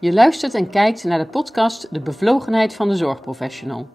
Je luistert en kijkt naar de podcast De Bevlogenheid van de Zorgprofessional.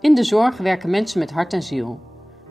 In de zorg werken mensen met hart en ziel.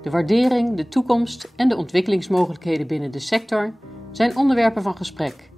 De waardering, de toekomst en de ontwikkelingsmogelijkheden binnen de sector zijn onderwerpen van gesprek.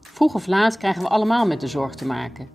Vroeg of laat krijgen we allemaal met de zorg te maken.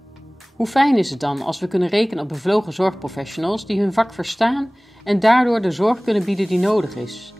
Hoe fijn is het dan als we kunnen rekenen op bevlogen zorgprofessionals die hun vak verstaan en daardoor de zorg kunnen bieden die nodig is?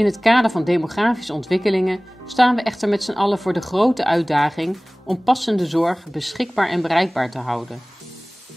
In het kader van demografische ontwikkelingen staan we echter met z'n allen voor de grote uitdaging om passende zorg beschikbaar en bereikbaar te houden.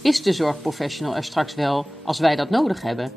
Is de zorgprofessional er straks wel als wij dat nodig hebben?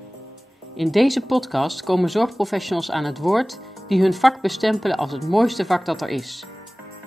In deze podcast komen zorgprofessionals aan het woord die hun vak bestempelen als het mooiste vak dat er is.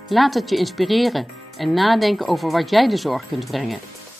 Laat het je inspireren en nadenken over wat jij de zorg kunt brengen,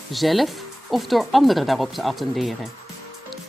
zelf of door anderen daarop te attenderen.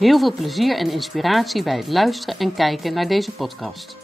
Heel veel plezier en inspiratie bij het luisteren en kijken naar deze podcast.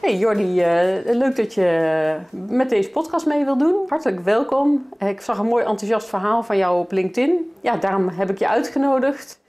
Hey Jordi, uh, leuk dat je met deze podcast mee wil doen. Hartelijk welkom. Ik zag een mooi enthousiast verhaal van jou op LinkedIn. Ja, daarom heb ik je uitgenodigd.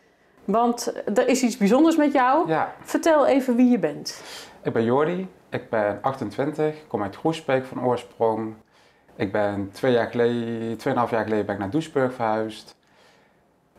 Want er is iets bijzonders met jou. Ja. Vertel even wie je bent. Ik ben Jordi, ik ben 28, kom uit Groesbeek van oorsprong. Ik ben twee jaar geleden, tweeënhalf jaar geleden ben ik naar Doesburg verhuisd.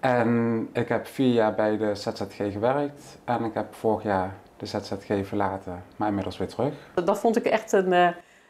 En ik heb vier jaar bij de ZZG gewerkt en ik heb vorig jaar de ZZG verlaten, maar inmiddels weer terug. Dat vond ik echt een, uh,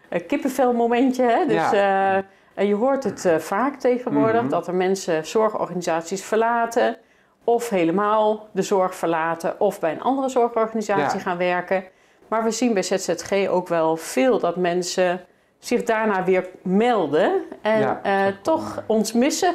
een kippenvel momentje. Hè? Dus, ja. uh, je hoort het uh, vaak tegenwoordig, mm -hmm. dat er mensen zorgorganisaties verlaten of helemaal de zorg verlaten of bij een andere zorgorganisatie ja. gaan werken. Maar we zien bij ZZG ook wel veel dat mensen zich daarna weer melden en ja, toch ons missen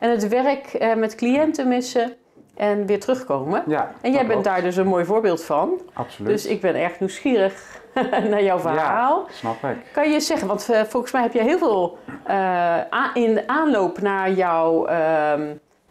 en het werk uh, met cliënten missen en weer terugkomen. Ja, en jij bent ook. daar dus een mooi voorbeeld van. Absoluut. Dus ik ben erg nieuwsgierig naar jouw verhaal. Ja, snap ik. Kan je zeggen, want uh, volgens mij heb je heel veel uh, in de aanloop naar jouw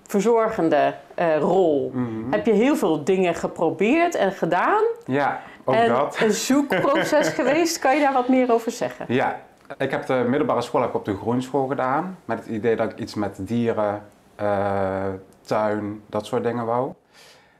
verzorgende rol, mm -hmm. heb je heel veel dingen geprobeerd en gedaan. Ja, ook en dat. een zoekproces geweest. Kan je daar wat meer over zeggen? Ja, ik heb de middelbare school heb ik op de groenschool gedaan. Met het idee dat ik iets met dieren, uh, tuin, dat soort dingen wou.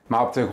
Maar op de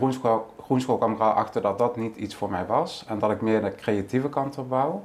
groenschool, kwam ik al achter dat dat niet iets voor mij was. En dat ik meer de creatieve kant op wou.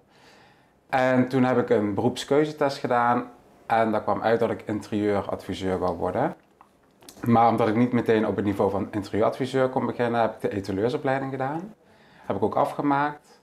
En toen heb ik een beroepskeuzetest gedaan. En daar kwam uit dat ik interieuradviseur wou worden. Maar omdat ik niet meteen op het niveau van interieuradviseur kon beginnen, heb ik de etaleursopleiding gedaan. Heb ik ook afgemaakt.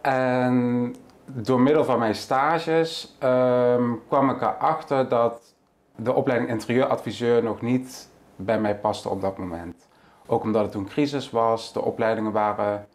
En door middel van mijn stages um, kwam ik erachter dat de opleiding interieuradviseur nog niet bij mij paste op dat moment. Ook omdat het toen crisis was, de opleidingen waren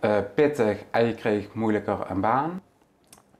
uh, pittig en je kreeg moeilijker een baan.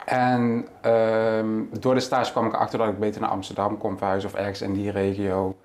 En um, door de stage kwam ik erachter dat ik beter naar Amsterdam kon verhuizen of ergens in die regio.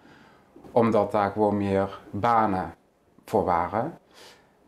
Omdat daar gewoon meer banen voor waren.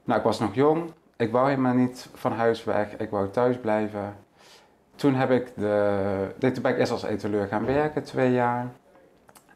Nou, ik was nog jong, ik wou helemaal niet van huis weg, ik wou thuis blijven. Toen, heb ik de, toen ben ik eerst als etaleur gaan werken, twee jaar.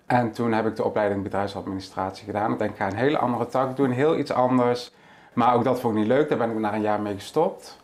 En toen heb ik de opleiding bedrijfsadministratie gedaan. Ik denk, ik ga een hele andere tak doen, heel iets anders. Maar ook dat vond ik niet leuk, daar ben ik na een jaar mee gestopt.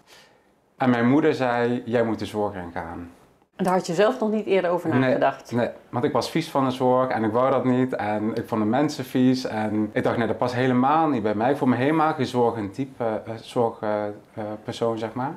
En mijn moeder zei, jij moet de zorg in gaan. Daar had je zelf nog niet eerder over nagedacht? Nee, nee, want ik was vies van de zorg en ik wou dat niet. En ik vond de mensen vies. En ik dacht, nee, dat past helemaal niet bij mij. Ik voel me helemaal geen zorgend type, uh, zorgpersoon, uh, zeg maar.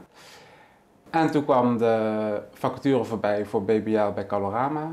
En toen kwam de vacature voorbij voor BBL bij Calorama.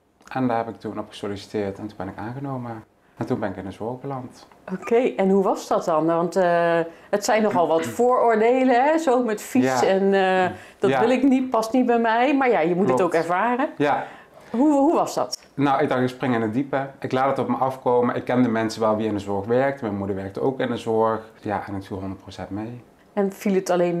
En daar heb ik toen op gesolliciteerd en toen ben ik aangenomen. En toen ben ik in de zorg beland. Oké, okay, en hoe was dat dan? Want uh, het zijn nogal wat vooroordelen, hè? zo met Ja. en uh, dat Ja. wil ik niet, past niet bij mij. Maar ja, je moet Klopt. het ook ervaren. Ja, Hoe, hoe was dat? nou ik dacht ik spring in het diepe. Ik laat het op me afkomen. Ik kende mensen wel wie in de zorg werkten. Mijn moeder werkte ook in de zorg. Ja, en ik viel 100% mee. En viel het alleen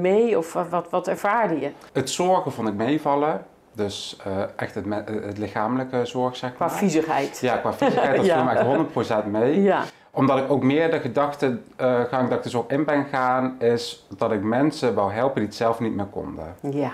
mee of wat, wat ervaarde je? Het zorgen vond ik meevallen. Dus uh, echt het, me- het lichamelijke zorg, zeg Qua maar. viezigheid. Ja, qua fysiekheid, dat Ja. viel echt 100% mee. Ja. Omdat ik ook meer de gedachte uh, gang dat ik er zo op in ben gaan, is dat ik mensen wou helpen die het zelf niet meer konden. Ja.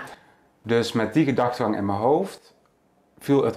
Dus met die gedachtegang in mijn hoofd viel het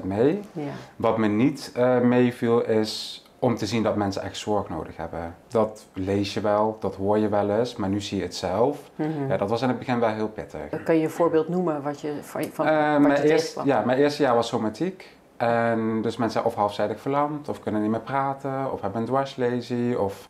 100% mee. ja. Wat me niet uh, meeviel is om te zien dat mensen echt zorg nodig hebben. Dat lees je wel, dat hoor je wel eens, maar nu zie je het zelf. Mhm. Ja, dat was in het begin wel heel pittig. Kan je een voorbeeld noemen wat je van, van Eh, wat mijn, je eerst, ja, mijn eerste jaar was somatiek. En dus mensen zijn of halfzijdig verlamd, of kunnen niet meer praten, of hebben een dwarslesie, of...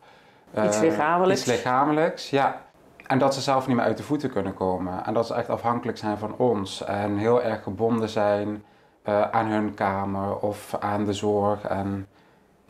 eh, Iets lichamelijks. Iets lichamelijks, ja. En dat ze zelf niet meer uit de voeten kunnen komen. En dat ze echt afhankelijk zijn van ons. En heel erg gebonden zijn uh, aan hun kamer of aan de zorg. En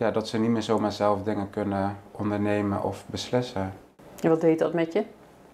ja, dat ze niet meer zomaar zelf dingen kunnen ondernemen of beslissen. En wat deed dat met je?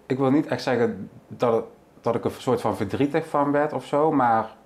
Ik wil niet echt zeggen dat, het, dat ik er een soort van verdrietig van werd of zo, maar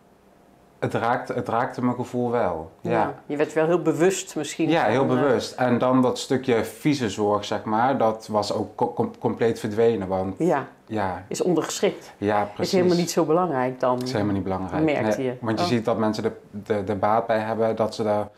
het raakte, het raakte mijn gevoel wel. Ja. Je werd wel heel bewust misschien. Ja, heel eh, bewust. En dan dat stukje vieze zorg, zeg maar, dat was ook compleet verdwenen. Want, ja. ja. Is ondergeschikt. Ja, precies. Is helemaal niet zo belangrijk dan. Is helemaal niet belangrijk. Merkte je. Want je oh. ziet dat mensen er de, de, baat bij hebben, dat ze daar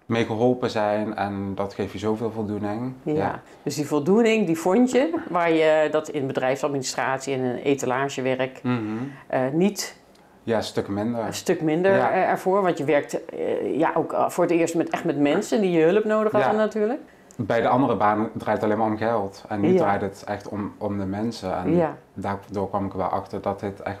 mee geholpen zijn en dat geeft je zoveel voldoening. Ja. dus die voldoening die vond je, waar je dat in bedrijfsadministratie en in etalagewerk mm niet ja, een stuk minder. Een stuk minder ervoor, want je werkt uh, ja, ook eh, voor het eerst met, echt met mensen die je hulp nodig hadden natuurlijk. Bij de andere baan draait het alleen maar om geld. En nu draait het echt om, om de mensen. En daardoor kwam ik wel achter dat dit echt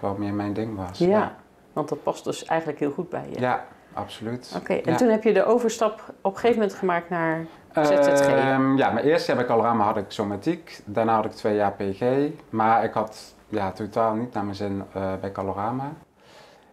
wel meer mijn ding was. Ja, want dat past dus eigenlijk heel goed bij je. Ja, absoluut. Oké, en toen heb je de overstap op een gegeven moment gemaakt naar ZZG? Uh, ja, mijn eerste jaar bij Calorama had ik somatiek. Daarna had ik twee jaar PG. Maar ik had ja, totaal niet naar mijn zin uh, bij Calorama.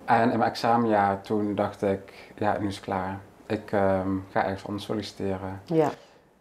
En in mijn examenjaar toen dacht ik, ja, nu is het klaar. Ik ehm, ga ergens anders solliciteren. Ja.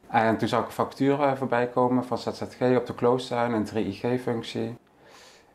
En toen zag ik een factuur voorbij komen van ZZG op de kloostuin, een 3IG-functie.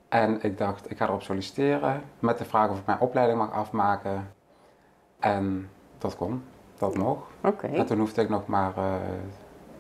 En ik dacht, ik ga erop solliciteren met de vraag of ik mijn opleiding mag afmaken. En dat kon, dat nog. Oké. En toen hoefde ik nog maar uh,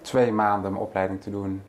twee maanden mijn opleiding te doen.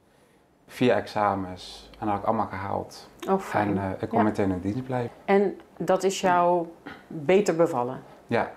Vier examens. En dat had ik allemaal gehaald. Oh, fijn. En uh, ik kon meteen in dienst blijven. En dat is jou beter bevallen? Ja.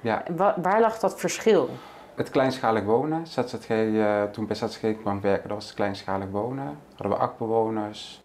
ja. Waar, waar lag dat verschil? Het kleinschalig wonen. ZZG, uh, toen bij ZZG kwam werken, dat was het kleinschalig wonen. Hadden we acht bewoners.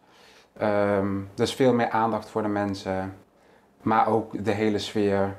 Um, dus veel meer aandacht voor de mensen. Maar ook de hele sfeer.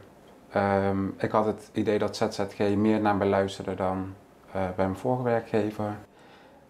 Um, ik had het idee dat ZZG meer naar me luisterde dan uh, bij mijn vorige werkgever.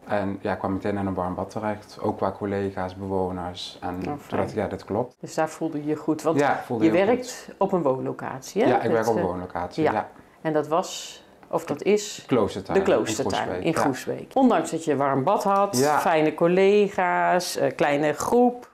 En ja, ik kwam meteen in een warm bad terecht. Ook qua collega's, bewoners. En oh, toen dacht ik, ja, dit klopt. Dus daar voelde je je goed. Want ja, je werkt op een woonlocatie, hè? Ja, ik werk op een eh, woonlocatie, ja. En dat was, of dat is... Kloostertuin. De Kloostertuin in Groesbeek. Ondanks dat je een warm bad had, fijne collega's, uh, kleine groep...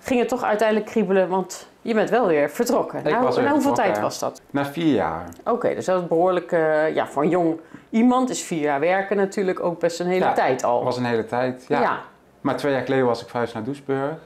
ging het toch uiteindelijk kriebelen, want je bent wel weer vertrokken. Nou, na hoeveel tijd was dat? Na vier jaar. Oké, dus dat is behoorlijk... Uh, ja, voor een jong iemand is vier jaar werken natuurlijk ook best een hele tijd al. Was een hele tijd, ja. ja. Maar twee jaar geleden was ik verhuisd naar Doesburg.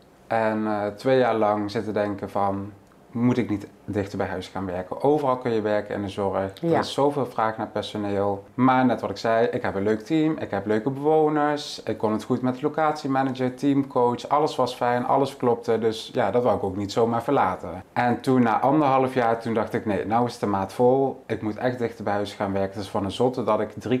En uh, twee jaar lang zitten denken van moet ik niet dichter bij huis gaan werken. Overal kun je werken in de zorg. Er is zoveel vraag naar personeel. Maar net wat ik zei, ik heb een leuk team, ik heb leuke bewoners, ik kon het goed met de locatiemanager, teamcoach, alles was fijn, alles klopte. Dus ja, dat wou ik ook niet zomaar verlaten. En toen na anderhalf jaar, toen dacht ik nee, nou is de maat vol. Ik moet echt dichter bij huis gaan werken. Het is van een zotte dat ik drie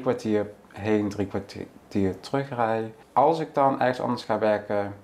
kwartier heen, drie kwartier terugrij. Als ik dan ergens anders ga werken,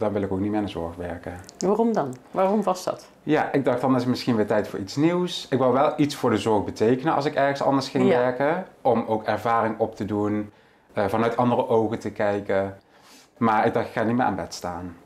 dan wil ik ook niet meer in de zorg werken. Waarom dan? Waarom was dat? Ja, ik dacht dan is het misschien weer tijd voor iets nieuws. Ik wou wel iets voor de zorg betekenen als ik ergens anders ging werken. Om ook ervaring op te doen, uh, vanuit andere ogen te kijken. Maar ik dacht, ik ga niet meer aan bed staan.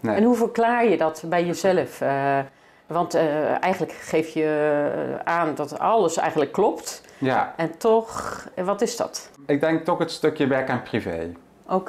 Nee. En hoe verklaar je dat bij jezelf? Uh, want uh, eigenlijk geef je aan dat alles eigenlijk klopt. Ja. En toch, wat is dat? Ik denk toch het stukje werk en privé.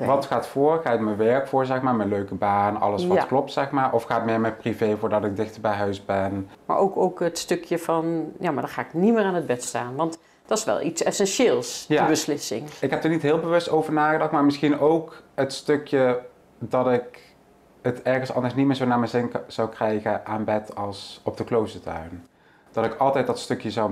Wat gaat voor? Gaat mijn werk voor, zeg maar, mijn leuke baan, alles wat klopt, zeg maar? Of gaat meer mijn privé voordat ik dichter bij huis ben? Maar ook, ook het stukje van, ja, maar dan ga ik niet meer aan het bed staan. Want dat is wel iets essentieels, ja. die beslissing. Ik heb er niet heel bewust over nagedacht, maar misschien ook het stukje dat ik het ergens anders niet meer zo naar mijn zin zou krijgen aan bed als op de kloostertuin. Dat ik altijd dat stukje zou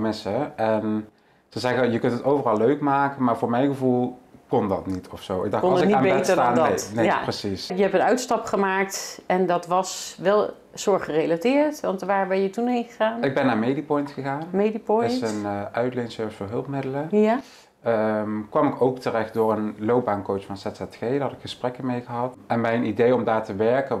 missen. En ze zeggen, je kunt het overal leuk maken, maar voor mijn gevoel kon dat niet of zo. Ik dacht, kon als ik aan beter bed sta, dan dat. Nee, nee precies. Je hebt een uitstap gemaakt en dat was wel zorggerelateerd, want waar ben je toen heen gegaan? Ik ben naar Medipoint gegaan. Medipoint? Dat is een uh, uitleenservice voor hulpmiddelen. Ja. Um, kwam ik ook terecht door een loopbaancoach van ZZG, daar had ik gesprekken mee gehad. En mijn idee om daar te werken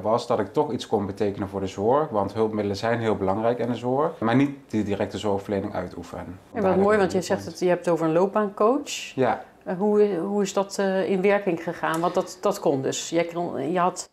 was dat ik toch iets kon betekenen voor de zorg, want hulpmiddelen zijn heel belangrijk in de zorg, maar niet die directe zorgverlening uitoefenen. En wat mooi, want je zegt dat je hebt over een loopbaancoach. Ja. Eh, hoe, hoe is dat uh, in werking gegaan? Want dat, dat kon dus. Je, je had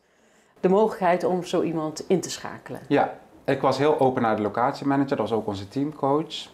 de mogelijkheid om zo iemand in te schakelen. Ja, ik was heel open naar de locatiemanager, dat was ook onze teamcoach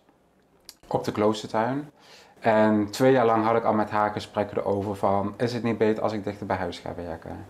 op de kloostertuin. En twee jaar lang had ik al met haar gesprekken erover van, is het niet beter als ik dichter bij huis ga werken?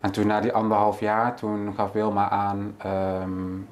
En toen na die anderhalf jaar, toen gaf Wilma aan, um,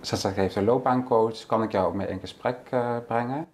ZZG heeft een loopbaancoach, kan ik jou ook mee in gesprek uh, brengen?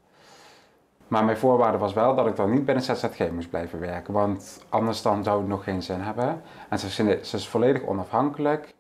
Maar mijn voorwaarde was wel dat ik dan niet binnen ZZG moest blijven werken, want anders dan zou het nog geen zin hebben. En ze, ze is volledig onafhankelijk.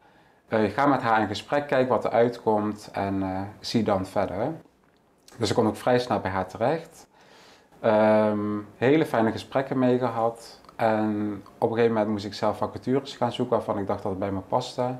Uh, ga met haar in gesprek, kijk wat er uitkomt en uh, zie dan verder. Dus ik kon ook vrij snel bij haar terecht. Um, hele fijne gesprekken mee gehad. En op een gegeven moment moest ik zelf vacatures gaan zoeken waarvan ik dacht dat het bij me paste.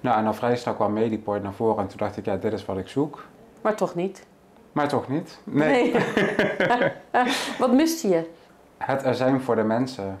Nou, en dan vrij snel kwam Medipoint naar voren en toen dacht ik, ja, dit is wat ik zoek. Maar toch niet? Maar toch niet? Nee. nee. wat miste je? Het er zijn voor de mensen.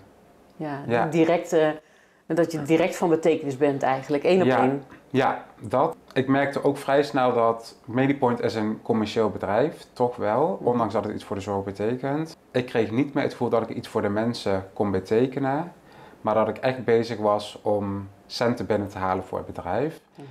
Ja, ja. directe dat je direct van betekenis bent eigenlijk, één op één. Ja, dat. Ik merkte ook vrij snel dat Medipoint is een commercieel bedrijf, toch wel, ondanks dat het iets voor de zorg betekent. Ik kreeg niet meer het gevoel dat ik iets voor de mensen kon betekenen, maar dat ik echt bezig was om centen binnen te halen voor het bedrijf. Mhm.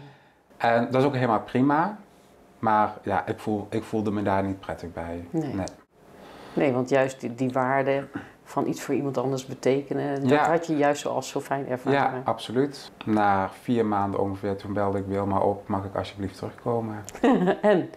En dat is ook helemaal prima, maar ja, ik, voel, ik voelde me daar niet prettig bij. Nee, nee. nee want juist die, die waarde van iets voor iemand anders betekenen. Dat had je juist zoals zo fijn ervaren. Ja, absoluut. Na vier maanden ongeveer, toen belde ik Wilma op, mag ik alsjeblieft terugkomen? en?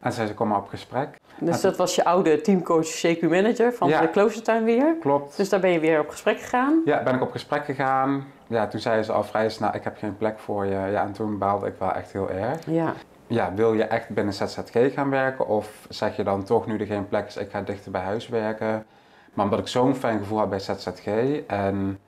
En zei ze, kom maar op gesprek. Dus dat was je oude teamcoach CQ manager van de Kloostertuin weer? klopt. Dus daar ben je weer op gesprek gegaan? Ja, ben ik op gesprek gegaan. Ja, toen zei ze al vrij snel, ik heb geen plek voor je. Ja, en toen baalde ik wel echt heel erg. Ja. Ja, wil je echt binnen ZZG gaan werken? Of zeg je dan toch, nu er geen plek is, ik ga dichter bij huis werken? Maar omdat ik zo'n fijn gevoel had bij ZZG en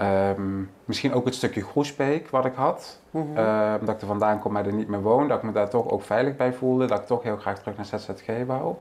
um, misschien ook het stukje Groesbeek wat ik had, mm -hmm. uh, omdat ik er vandaan kom maar er niet meer woon, dat ik me daar toch ook veilig bij voelde, dat ik toch heel graag terug naar ZZG wou.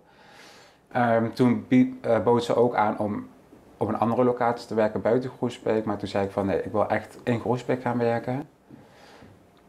Um, toen uh, bood ze ook aan om op een andere locatie te werken buiten Groesbeek, maar toen zei ik van nee, ik wil echt in Groesbeek gaan werken.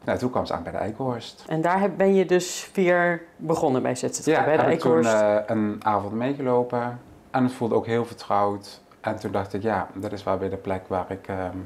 Nou, toen kwam ze aan bij de Eikenhorst. En daar ben je dus weer begonnen bij ZZG, ja, bij de Eikenhorst? Ja, heb toen uh, een avond meegelopen. En het voelde ook heel vertrouwd. En toen dacht ik, ja, dat is wel weer de plek waar ik ehm,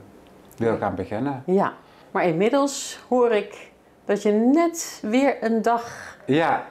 wil gaan beginnen. Ja, maar inmiddels hoor ik dat je net weer een dag ja.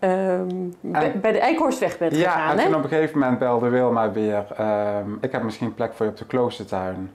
Um, bij de Eikhorstweg bent ja, gegaan. Ja, en toen op een gegeven moment belde Wilma weer, um, ik heb misschien plek voor je op de kloostertuin.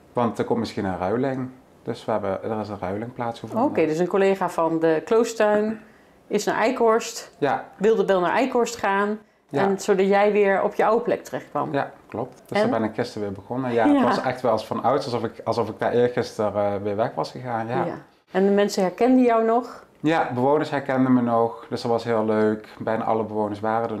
Want er komt misschien een ruiling. Dus we hebben, er is een ruiling plaatsgevonden. Oké, dus een collega van de kloostertuin is naar Eikhorst. Ja. Wilde wel naar Eikhorst gaan. En zodat jij weer op je oude plek terecht kwam. Ja, klopt. Dus en? daar ben ik gisteren weer begonnen. Ja, het was echt wel als van oud, alsof ik, alsof ik daar eergisteren uh, weer weg was gegaan. Ja. ja. En de mensen herkenden jou nog? Ja, bewoners herkenden me nog. Dus dat was heel leuk. Bijna alle bewoners waren er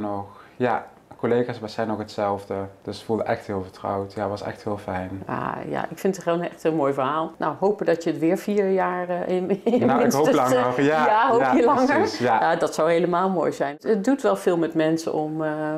nog. Ja, collega's zijn nog hetzelfde. Dus voelde echt heel vertrouwd. Ja, was echt heel fijn. Ah, ja, ik vind het gewoon echt een mooi verhaal. Nou, hopen dat je het weer vier jaar uh, in, in Nou, ik hoop langer. Ja, ja, hoop je langer? Precies, ja. ja. dat zou helemaal mooi zijn. Het doet wel veel met mensen om uh,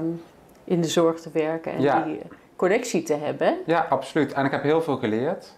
in de zorg te werken en die connectie te hebben. Ja, absoluut. En ik heb heel veel geleerd.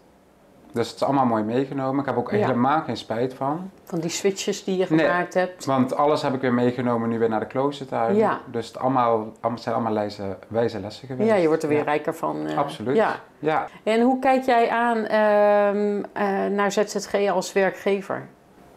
Dus het is allemaal mooi meegenomen. Ik heb ook ja. helemaal geen spijt van. Van die switches die je gemaakt nee, hebt. Want alles heb ik weer meegenomen nu weer naar de kloostertuin. Ja. Dus het, allemaal, zijn allemaal wijze, wijze lessen geweest. Ja, je wordt er weer ja. rijker van. Uh, Absoluut. Ja. ja. En hoe kijk jij aan uh, uh, naar ZZG als werkgever?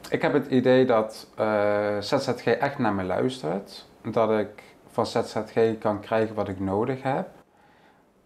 Ik heb het idee dat uh, ZZG echt naar me luistert. Dat ik van ZZG kan krijgen wat ik nodig heb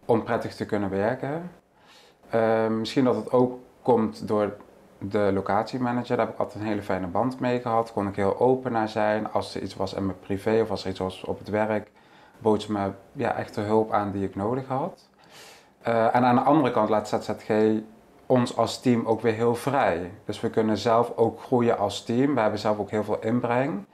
om prettig te kunnen werken. Uh, misschien dat het ook komt door de locatiemanager. Daar heb ik altijd een hele fijne band mee gehad. Kon ik heel open naar zijn. Als er iets was in mijn privé of als er iets was op het werk, bood ze me ja, echt de hulp aan die ik nodig had. Uh, en aan de andere kant laat ZZG ons als team ook weer heel vrij. Dus we kunnen zelf ook groeien als team. We hebben zelf ook heel veel inbreng.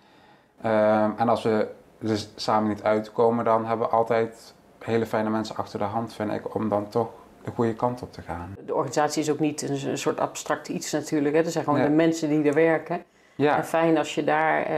Uh, en als we dus samen niet uitkomen, dan hebben we altijd hele fijne mensen achter de hand, vind ik, om dan toch de goede kant op te gaan. De organisatie is ook niet een, soort abstract iets natuurlijk. Hè. Er zijn gewoon nee. de mensen die er werken. Ja. En fijn als je daar uh,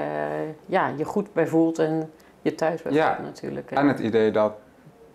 ja, je goed bij voelt en je thuis bij ja. voelt natuurlijk. Hè. En het idee dat,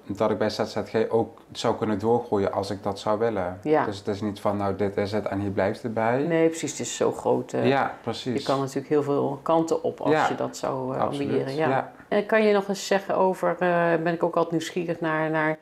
dat ik bij ZZG ook zou kunnen doorgroeien als ik dat zou willen. Ja. Dus het is niet van nou dit is het en hier blijft het bij. Nee, precies. Het is zo groot. Uh, ja, precies. Je kan natuurlijk heel veel kanten op als ja. je dat zou uh, ambiëren. Ja. Ja. En kan je nog eens zeggen over, ben ik ook altijd nieuwsgierig naar... naar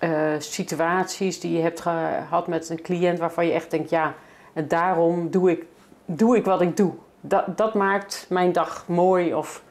uh, situaties die je hebt gehad met een cliënt waarvan je echt denkt, ja, en daarom doe ik, doe ik wat ik doe. Dat, dat maakt mijn dag mooi of...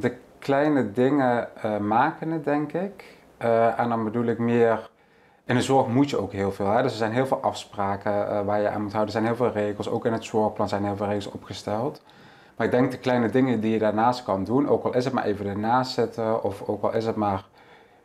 De kleine dingen uh, maken het, denk ik. Uh, en dan bedoel ik meer in de zorg moet je ook heel veel. Hè? Dus er zijn heel veel afspraken eh, waar je aan moet houden. Er zijn heel veel regels. Ook in het zorgplan zijn heel veel regels opgesteld. Maar ik denk de kleine dingen die je daarnaast kan doen, ook al is het maar even ernaast zitten, of ook al is het maar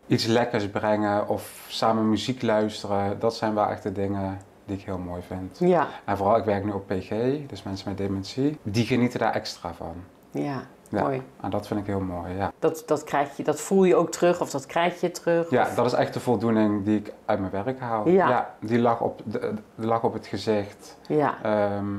iets lekkers brengen of samen muziek luisteren, dat zijn wel echt de dingen die ik heel mooi vind. Ja. En vooral, ik werk nu op PG, dus mensen met dementie, die genieten daar extra van. Ja, Ja. mooi. En dat vind ik heel mooi, ja. Dat, dat, krijg je, dat voel je ook terug of dat krijg je terug. Ja, of- dat is echt de voldoening die ik uit mijn werk haal. Ja. die lag op, de, de lag op het gezicht. ja. Ehm,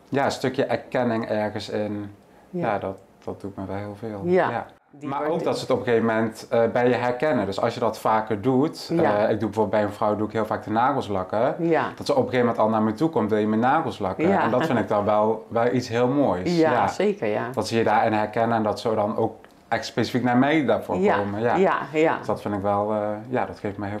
ja, een stukje erkenning ergens in. Ja, ja. dat, dat doet me wel heel veel. Ja. Die Maar ook dat ze het op een gegeven moment eh, bij je herkennen. Dus als je dat vaker doet, Ja. eh, ik doe bijvoorbeeld bij een vrouw doe ik heel vaak de nagels lakken. Ja. Dat ze op een gegeven moment al naar me toe komt, wil je mijn nagels lakken? Ja. En dat vind ik dan wel, wel iets heel moois. Ja, zeker, ja. Dat ze je daarin herkennen en dat ze dan ook echt specifiek naar mij daarvoor komen. Ja. ja, ja. Dus dat vind ik wel, eh, ja, dat geeft mij heel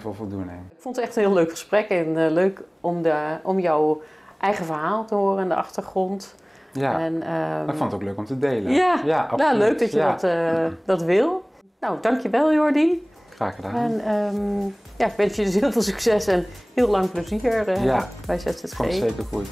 veel voldoening. Ik vond het echt een heel leuk gesprek en leuk om, de, om jouw eigen verhaal te horen en de achtergrond. Ja, En, ehm, ik vond het ook leuk om te delen. Ja, ja nou, leuk dat je Ja, dat, eh, dat wil. Nou, dankjewel Jordi. Graag gedaan. En ehm, ja, ik wens je dus heel veel succes en heel lang plezier eh, Ja. bij Ik ZZG. vond het zeker goed.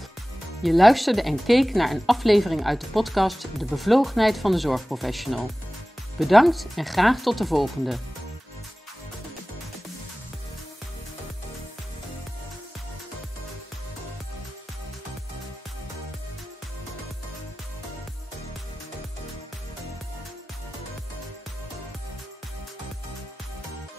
Je luisterde en keek naar een aflevering uit de podcast De bevlogenheid van de zorgprofessional. Bedankt en graag tot de volgende.